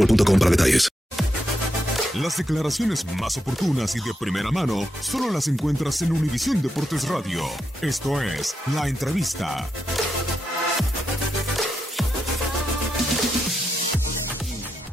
boostmobile.com para detalles. Las declaraciones más oportunas y de primera mano solo las encuentras en Univisión Deportes Radio. Esto es La Entrevista.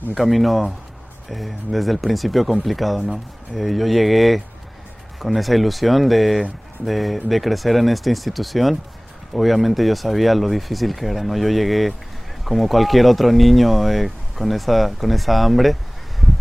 un camino eh, desde el principio complicado. ¿no? Eh, yo llegué con esa ilusión de, de- de crecer en esta institución. Obviamente yo sabía lo difícil que era. ¿no? Yo llegué como cualquier otro niño eh, con, esa, con esa hambre.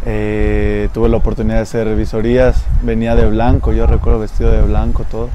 Eh, tuve la oportunidad de hacer visorías, venía de blanco, yo recuerdo vestido de blanco todo.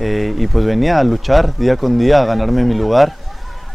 Eh, y pues venía a luchar día con día, a ganarme mi lugar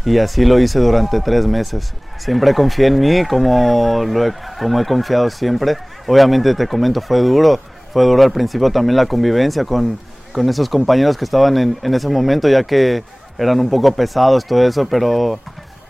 y así lo hice durante tres meses. Siempre confié en mí como, lo he, como he confiado siempre. Obviamente te comento, fue duro, fue duro al principio también la convivencia con, con esos compañeros que estaban en, en ese momento, ya que eran un poco pesados, todo eso, pero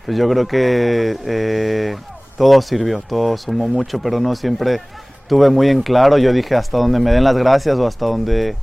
pues yo creo que eh, todo sirvió, todo sumó mucho, pero no siempre tuve muy en claro, yo dije hasta donde me den las gracias o hasta donde,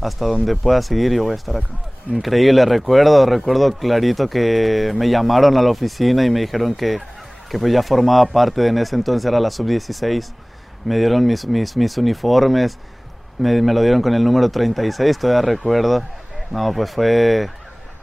hasta donde pueda seguir yo voy a estar acá. Increíble, recuerdo, recuerdo clarito que me llamaron a la oficina y me dijeron que, que pues ya formaba parte de en ese entonces era la sub-16, me dieron mis, mis, uniformes, me, me lo dieron con el número 36, todavía recuerdo, no, pues fue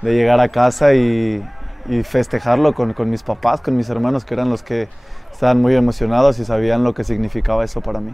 de llegar a casa y, y festejarlo con, con mis papás, con mis hermanos, que eran los que estaban muy emocionados y sabían lo que significaba eso para mí.